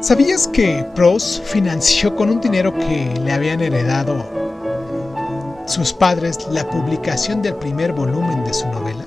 ¿Sabías que Proust financió con un dinero que le habían heredado sus padres la publicación del primer volumen de su novela?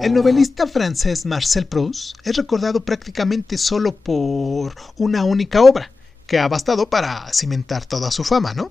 El novelista francés Marcel Proust es recordado prácticamente solo por una única obra, que ha bastado para cimentar toda su fama, ¿no?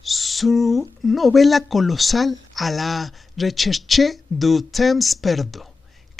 Su novela colosal a la Recherche du temps perdu,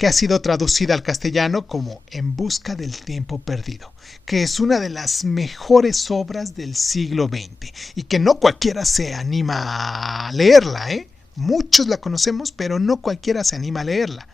que ha sido traducida al castellano como En busca del tiempo perdido, que es una de las mejores obras del siglo XX y que no cualquiera se anima a leerla, ¿eh? Muchos la conocemos, pero no cualquiera se anima a leerla.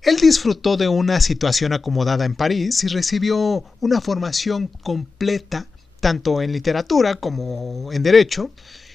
Él disfrutó de una situación acomodada en París y recibió una formación completa tanto en literatura como en derecho,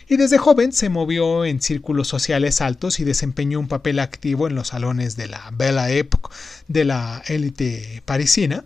y desde joven se movió en círculos sociales altos y desempeñó un papel activo en los salones de la Belle Époque de la élite parisina.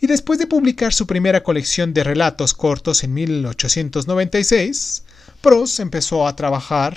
Y después de publicar su primera colección de relatos cortos en 1896, Proust empezó a trabajar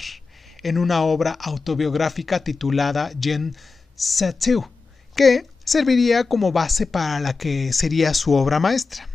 en una obra autobiográfica titulada Jean Satiu, que serviría como base para la que sería su obra maestra.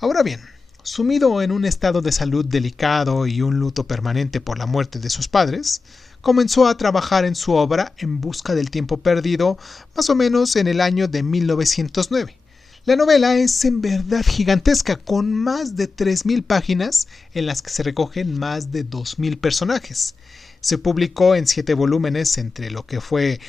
Ahora bien, sumido en un estado de salud delicado y un luto permanente por la muerte de sus padres, comenzó a trabajar en su obra En busca del tiempo perdido más o menos en el año de 1909. La novela es en verdad gigantesca, con más de 3.000 páginas en las que se recogen más de 2.000 personajes. Se publicó en siete volúmenes entre lo que fue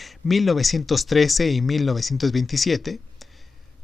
1913 y 1927.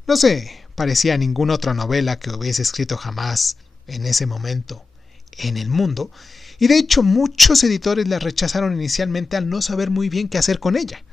No se parecía a ninguna otra novela que hubiese escrito jamás en ese momento en el mundo, y de hecho muchos editores la rechazaron inicialmente al no saber muy bien qué hacer con ella.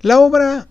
La obra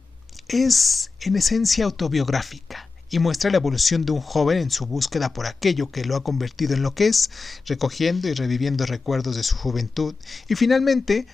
es en esencia autobiográfica y muestra la evolución de un joven en su búsqueda por aquello que lo ha convertido en lo que es, recogiendo y reviviendo recuerdos de su juventud y finalmente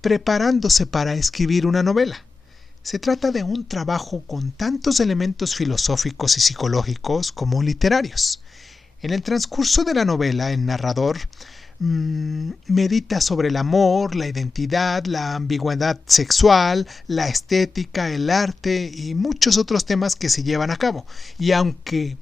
preparándose para escribir una novela. Se trata de un trabajo con tantos elementos filosóficos y psicológicos como literarios. En el transcurso de la novela, el narrador Mm, medita sobre el amor, la identidad, la ambigüedad sexual, la estética, el arte y muchos otros temas que se llevan a cabo. Y aunque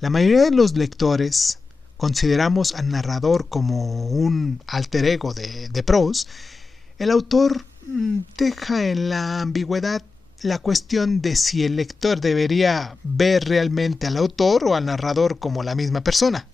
la mayoría de los lectores consideramos al narrador como un alter ego de, de el autor deja en la ambigüedad la cuestión de si el lector debería ver realmente al autor o al narrador como la misma persona.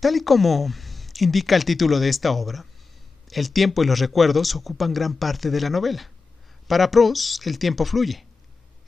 Tal y como indica el título de esta obra, el tiempo y los recuerdos ocupan gran parte de la novela. Para Proust, el tiempo fluye.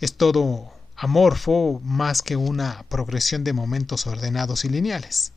Es todo amorfo más que una progresión de momentos ordenados y lineales.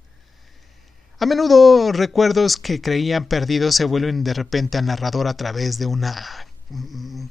A menudo recuerdos que creían perdidos se vuelven de repente al narrador a través de una mm,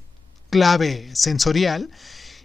clave sensorial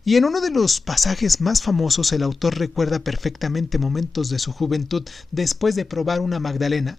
y en uno de los pasajes más famosos el autor recuerda perfectamente momentos de su juventud después de probar una magdalena,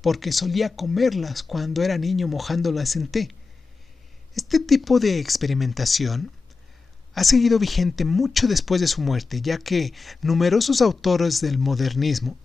porque solía comerlas cuando era niño mojándolas en té. Este tipo de experimentación ha seguido vigente mucho después de su muerte, ya que numerosos autores del modernismo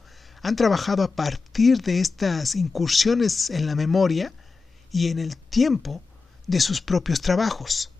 han trabajado a partir de estas incursiones en la memoria y en el tiempo de sus propios trabajos.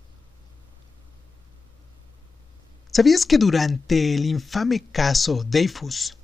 ¿Sabías que durante el infame caso Dreyfus,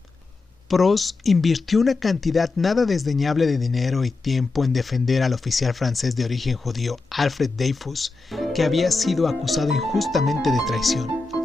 Prost invirtió una cantidad nada desdeñable de dinero y tiempo en defender al oficial francés de origen judío Alfred Dreyfus, que había sido acusado injustamente de traición?